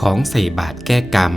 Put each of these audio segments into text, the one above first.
ของใส่บาตรแก้กรรม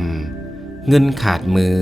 เงินขาดมือ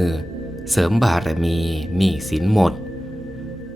เสริมบารมีหนี้สินหมด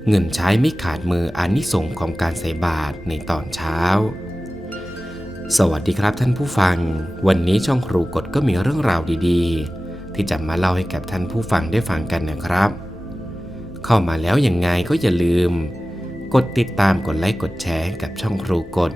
เงินใช้ไม่ขาดมืออานิสงส์ของการใส่บาตรในตอนเช้า สวัสดีครับท่านผู้ฟัง วันนี้ช่องครูกฎก็มีเรื่องราวดีๆ ที่จะมาเล่าให้กับท่านผู้ฟังได้ฟังกันนะครับ เข้ามาแล้วยังไงก็อย่าลืม กดติดตามกดไลค์กดแชร์กับช่องครูกฎ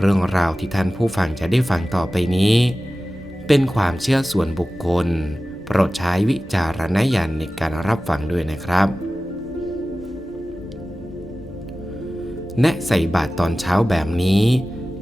เรื่องราวที่ท่านผู้ฟังจะได้ฟังต่อไปนี้ เป็นความเชื่อส่วนบุคคล โปรดใช้วิจารณญาณในการรับฟังด้วยนะครับ แนะใส่บาตรตอนเช้าแบบนี้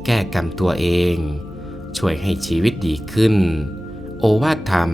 แก้กรรมตัวเอง ช่วยให้ชีวิตดีขึ้น โอวาทธรรม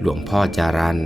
หลวงพ่อจารัน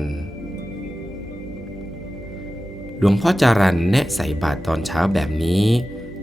หลวงพ่อจารันแนะใส่บาตรตอนเช้าแบบนี้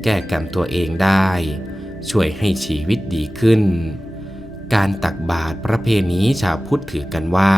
แก้กรรมตัวเองได้ ช่วยให้ชีวิตดีขึ้น การตักบาตรประเพณีชาวพุทธถือกันว่า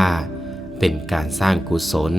เป็นการสร้างกุศล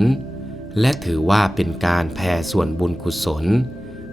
และถือว่าเป็นการแผ่ส่วนบุญกุศล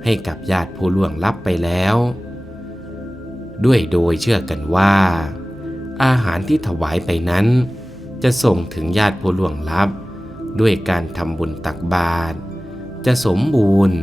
ให้กับญาติผู้ล่วงลับไปแล้ว ด้วยโดยเชื่อกันว่า อาหารที่ถวายไปนั้น จะส่งถึงญาติผู้ล่วงลับ ด้วยการทำบุญตักบาตรจะสมบูรณ์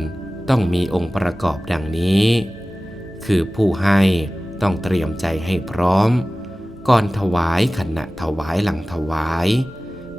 ต้องมีองค์ประกอบดังนี้ คือผู้ให้ต้องเตรียมใจให้พร้อม ก่อนถวายขณะถวายหลังถวาย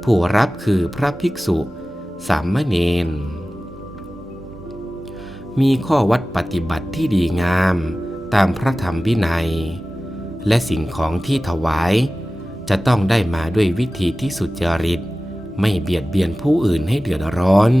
ผู้รับคือพระภิกษุสามเณรมีข้อวัดปฏิบัติที่ดีงามตามพระธรรมวินัย และสิ่งของที่ถวาย จะต้องได้มาด้วยวิธีที่สุจริต ไม่เบียดเบียนผู้อื่นให้เดือดร้อน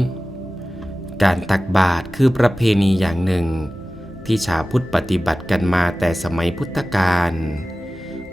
การตักบาตรคือประเพณีอย่างหนึ่ง ที่ชาวพุทธปฏิบัติกันมาแต่สมัยพุทธกาล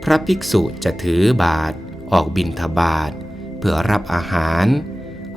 พระภิกษุจะถือบาตรออกบิณฑบาตเพื่อรับอาหาร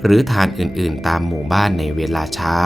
หรือทานอื่นๆตามหมู่บ้านในเวลาเช้า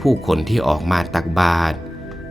ผู้คนที่ออกมาตักบาตร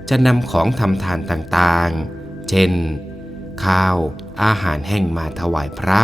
จะนำของทำทานต่างๆ เช่น ข้าวอาหารแห้งมาถวายพระ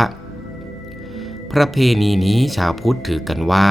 ประเพณีนี้ชาวพุทธถือกันว่า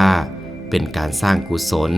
เป็นการสร้างกุศล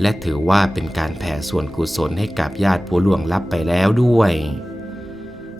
และถือว่าเป็นการแผ่ส่วนกุศลให้กับญาติผู้ล่วงลับไปแล้วด้วย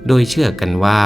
โดยเชื่อกันว่า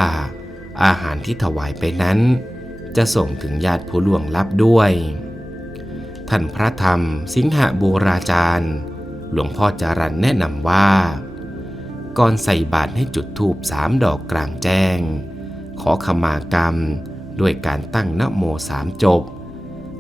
อาหารที่ถวายไปนั้น จะส่งถึงญาติผู้ล่วงลับด้วย ท่านพระธรรมสิงหบูราจารย์ หลวงพ่อจารันแนะนำว่า ก่อนใส่บาตรให้จุดธูปสามดอกกลางแจ้ง ขอขมากรรมด้วยการตั้งนโมสามจบ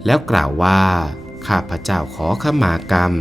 แล้วกล่าวว่า ข้าพเจ้าขอขมากรรม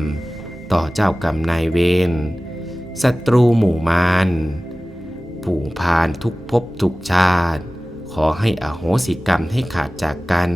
ต่อเจ้ากรรมนายเวรศัตรูหมู่มาร ผู้พานทุกภพทุกชาติ ขอให้อโหสิกรรมให้ขาดจากกัน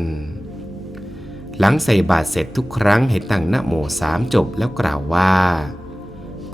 หลังใส่บาตรเสร็จทุกครั้งให้ตั้งนโมสามจบแล้วกล่าวว่า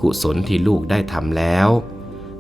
กุศลที่ลูกได้ทำแล้ว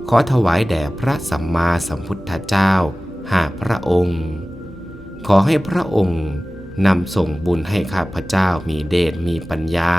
ขอถวายแด่พระสัมมาสัมพุทธเจ้าหาพระองค์ ขอให้พระองค์นำส่งบุญให้ข้าพเจ้ามีเดชมีปัญญา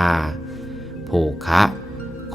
โภคะ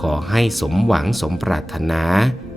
ขอให้สมหวังสมปรารถนา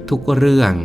ทุกเรื่อง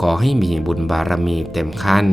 ขอให้มีบุญบารมีเต็มขั้น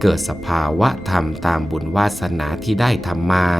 เกิดสภาวะธรรมตามบุญวาสนาที่ได้ทำมา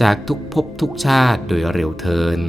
จากทุกภพทุกชาติโดยเร็วเทิน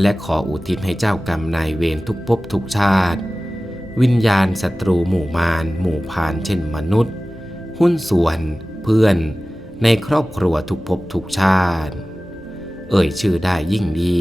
และขออุทิศให้เจ้ากรรมนายเวรทุกภพทุกชาติ วิญญาณศัตรูหมู่มารหมู่พานเช่นมนุษย์ หุ้นส่วนเพื่อนในครอบครัวทุกภพทุกชาติ เอ่ยชื่อได้ยิ่งดี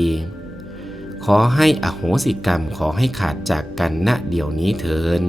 ขอให้อโหสิกรรมขอให้ขาดจากกันณเดี๋ยวนี้เถิน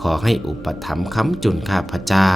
ขอให้อุปถัมภ์ค้ำจุนข้าพเจ้า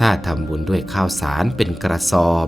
ถ้าทำบุญด้วยข้าวสารเป็นกระสอบ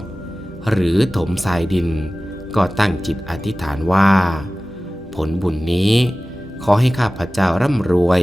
หรือถมทรายดิน ก็ตั้งจิตอธิษฐานว่า ผลบุญนี้ขอให้ข้าพเจ้าร่ำรวย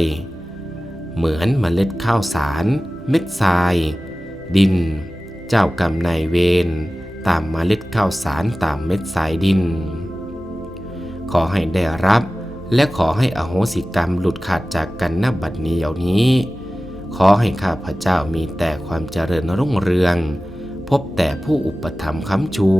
เหมือนเมล็ดข้าวสาร เม็ดทราย ดิน เจ้ากรรมนายเวรตามเมล็ดข้าวสารตามเม็ดทรายดิน ขอให้ได้รับ และขอให้อโหสิกรรมหลุดขาดจากกันณบัดนี้เดี๋ยวนี้ ขอให้ข้าพเจ้ามีแต่ความเจริญรุ่งเรือง พบแต่ผู้อุปถัมภ์ค้ำชู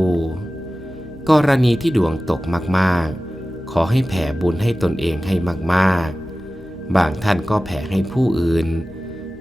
กรณีที่ดวงตกมากๆ ขอให้แผ่บุญให้ตนเองให้มากๆ บางท่านก็แผ่ให้ผู้อื่น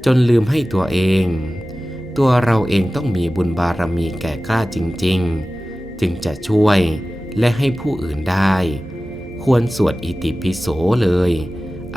จนลืมให้ตัวเอง ตัวเราเองต้องมีบุญบารมีแก่กล้าจริง ๆ จึงจะช่วยและให้ผู้อื่นได้ ควรสวดอิติปิโสเลย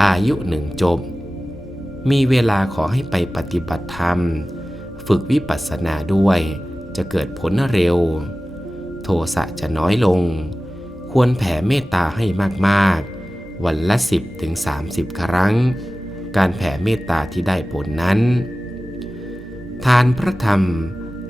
อายุหนึ่งจบ มีเวลาขอให้ไปปฏิบัติธรรม ฝึกวิปัสสนาด้วย จะเกิดผลเร็ว โทสะจะน้อยลง ควรแผ่เมตตาให้มากๆ วันละ 10ถึง30 ครั้ง การแผ่เมตตาที่ได้ผลนั้น ทานพระธรรม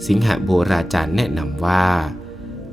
สิงหโบราจารย์แนะนำว่า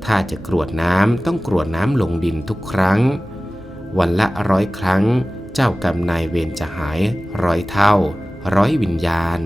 ถ้าจะกรวดน้ำต้องกรวดน้ำลงดินทุกครั้ง วันละร้อยครั้ง เจ้ากรรมนายเวรจะหายร้อยเท่า ร้อยวิญญาณ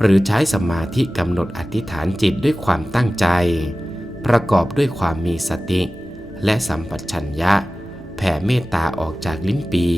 หรือใช้สมาธิกำหนดอธิษฐานจิตด้วยความตั้งใจ ประกอบด้วยความมีสติ และสัมปชัญญะ แผ่เมตตาออกจากลิ้นปี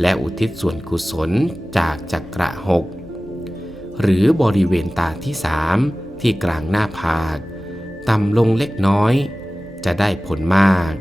และอุทิศส่วนกุศลจากจักระหกหรือบริเวณตาที่สามที่กลางหน้าผาก ต่ำลงเล็กน้อย จะได้ผลมาก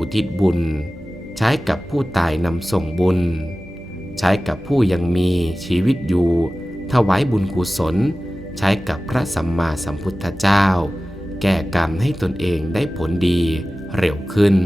อุทิศบุญ ใช้กับผู้ตายนำส่งบุญ ใช้กับผู้ยังมีชีวิตอยู่ ถวายบุญกุศล ใช้กับพระสัมมาสัมพุทธเจ้า แก้กรรมให้ตนเองได้ผลดีเร็วขึ้น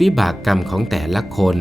วิบากกรรมของแต่ละคน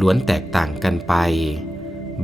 ล้วนแตกต่างกันไป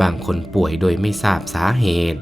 บางคนป่วยโดยไม่ทราบสาเหตุ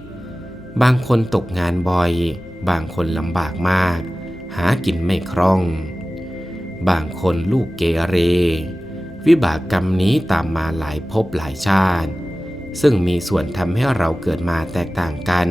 บางคนตกงานบ่อย บางคนลำบากมาก หากินไม่คล่อง บางคนลูกเกเร วิบากกรรมนี้ตามมาหลายภพหลายชาติ ซึ่งมีส่วนทำให้เราเกิดมาแตกต่างกัน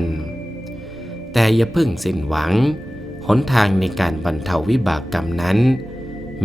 แต่อย่าเพิ่งสิ้นหวัง หนทางในการบรรเทาวิบากกรรมนั้น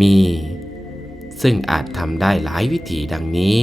มี ซึ่งอาจทำได้หลายวิธีดังนี้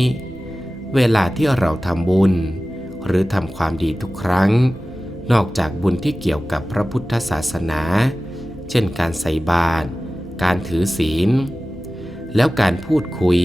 เวลาที่เราทำบุญ หรือทำความดีทุกครั้งนอกจากบุญที่เกี่ยวกับพระพุทธศาสนา เช่นการใส่บาตรการถือศีล แล้วการพูดคุย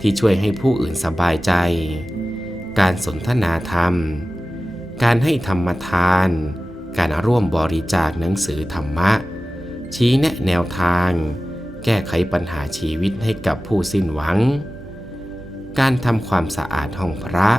ที่ช่วยให้ผู้อื่นสบายใจ การสนทนาธรรม การให้ธรรมทาน การร่วมบริจาคหนังสือธรรมะ ชี้แนะแนวทาง แก้ไขปัญหาชีวิตให้กับผู้สิ้นหวัง การทำความสะอาดห้องพระ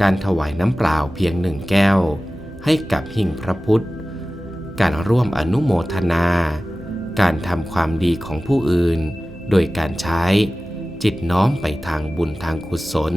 การถวายน้ำเปล่าเพียงหนึ่งแก้ว ให้กับหิ่งพระพุทธ การร่วมอนุโมทนา การทำความดีของผู้อื่น โดยการใช้ จิตน้อมไปทางบุญทางกุศล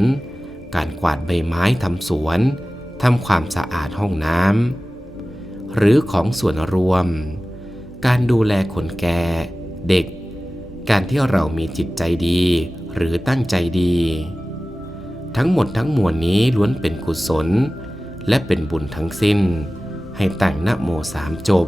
การกวาดใบไม้ทำสวนทำความสะอาดห้องน้ำหรือของส่วนรวม การดูแลคนแก่เด็ก การที่เรามีจิตใจดี หรือตั้งใจดี ทั้งหมดทั้งมวลนี้ล้วนเป็นกุศล และเป็นบุญทั้งสิ้น ให้แต่งนโมสามจบ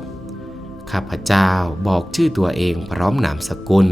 ข้าพเจ้าบอกชื่อตัวเองพร้อมนามสกุล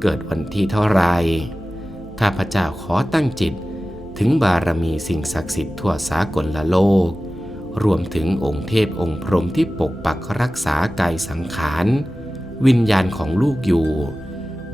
เกิดวันที่เท่าไร ข้าพเจ้าขอตั้งจิต ถึงบารมีสิ่งศักดิ์สิทธิ์ทั่วสากลละโลก รวมถึงองค์เทพองค์พรหมที่ปกปักรักษากายสังขาร วิญญาณของลูกอยู่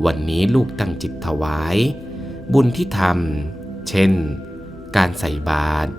วันนี้ลูกตั้งจิตถวาย บุญที่ทำเช่น การใส่บาตร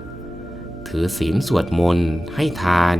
ถือศีลสวดมนต์ให้ทาน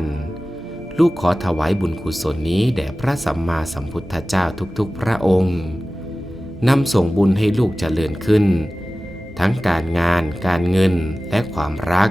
ลูกขอถวายบุญกุศลนี้แด่พระสัมมาสัมพุทธเจ้าทุกๆพระองค์นำส่งบุญให้ลูกเจริญขึ้น ทั้งการงานการเงินและความรัก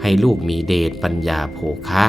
ให้ลูกมีเดชปัญญาโภคะ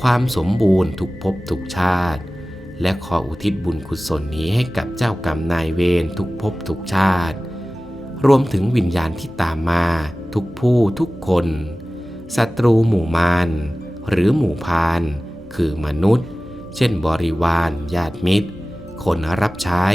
ความสมบูรณ์ทุกภพทุกชาติ และขออุทิศบุญกุศลนี้ให้กับเจ้ากรรมนายเวรทุกภพทุกชาติ รวมถึงวิญญาณที่ตามมาทุกผู้ทุกคน ศัตรูหมู่มารหรือหมู่พาน คือมนุษย์ เช่นบริวารญาติมิตร คนรับใช้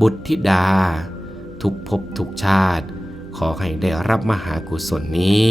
บุตรธิดา ทุกภพทุกชาติ ขอให้ได้รับมหากุศลนี้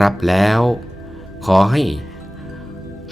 รับแล้ว ขอให้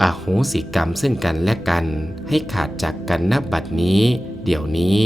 อโหสิกรรมซึ่งกันและกันให้ขาดจากกันนับบัดนี้ เดี๋ยวนี้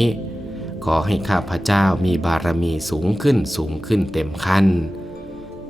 ขอให้ข้าพเจ้ามีบารมีสูงขึ้นสูงขึ้นเต็มขั้น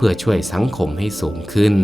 พื่อช่วยสังคมให้สูงขึ้น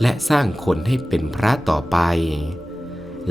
และสร้างคนให้เป็นพระต่อไป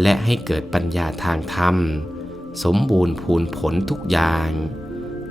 และให้เกิดปัญญาทางธรรม สมบูรณ์พูนผลทุกอย่าง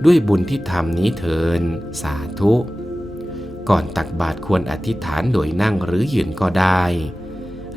ด้วยบุญที่ทำนี้เทิน สาธุ ก่อนตักบาตรควรอธิษฐานโดยนั่งหรือยืนก็ได้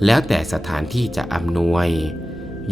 แล้วแต่สถานที่จะอำนวย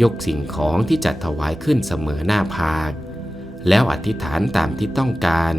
ยกสิ่งของที่จะถวายขึ้นเสมอหน้าผาก แล้วอธิษฐานตามที่ต้องการ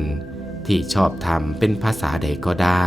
ที่ชอบทำเป็นภาษาใดก็ได้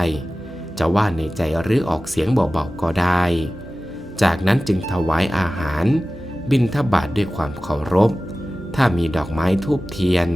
จะว่าในใจหรือออกเสียงเบาๆก็ได้ จากนั้นจึงถวายอาหาร บินทบาทด้วยความเคารพ ถ้ามีดอกไม้ทูบเทียน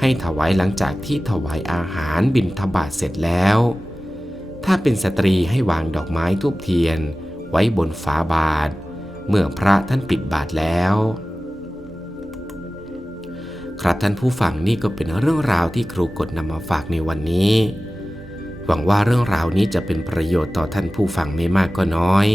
ให้ถวายหลังจากที่ถวายอาหารบินทบาทเสร็จแล้ว ถ้าเป็นสตรีให้วางดอกไม้ทูบเทียน ไว้บนฝาบาท เมื่อพระท่านปิดบาทแล้ว ครับท่านผู้ฟังนี่ก็เป็นเรื่องราวที่ครูกดนำมาฝากในวันนี้ หวังว่าเรื่องราวนี้จะเป็นประโยชน์ต่อท่านผู้ฟังไม่มากก็น้อย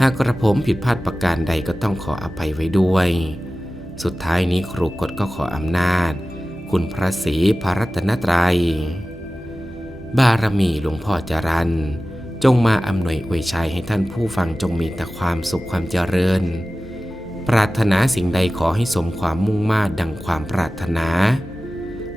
หากกระผมผิดพลาดประการใดก็ต้องขออภัยไว้ด้วย สุดท้ายนี้ครูกดก็ขออำนาจ คุณพระศรีพระรัตนตรัย บารมีหลวงพ่อจรันจงมาอำนวยอวยชัยให้ท่านผู้ฟังจงมีแต่ความสุขความเจริญ ปรารถนาสิ่งใดขอให้สมความมุ่งมา่ดังความปรารถนา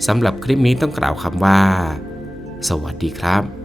สำหรับคลิปนี้ต้องกล่าวคำว่า สวัสดีครับ